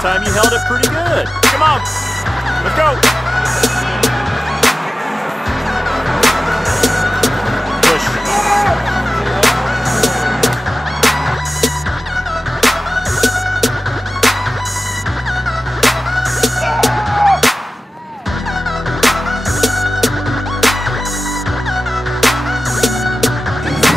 time you held it pretty good. Come on. Let's go.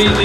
Let's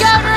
go,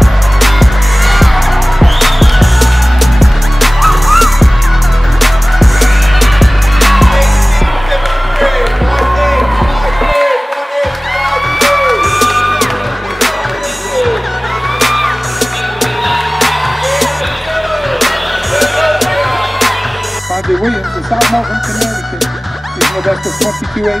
Williams in South Mountain Connecticut, is the best of 22-8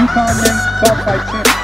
UConn men's dogfight champion.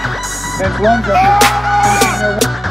and long jumper